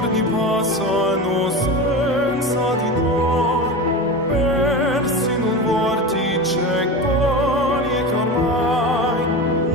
giorni passano senza di noi, persi in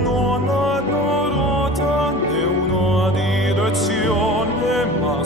non né una direzione, ma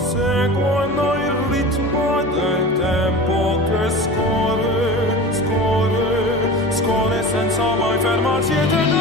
il ritmo del tempo che scorre, scorre, scorre senza mai fermarsi.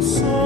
So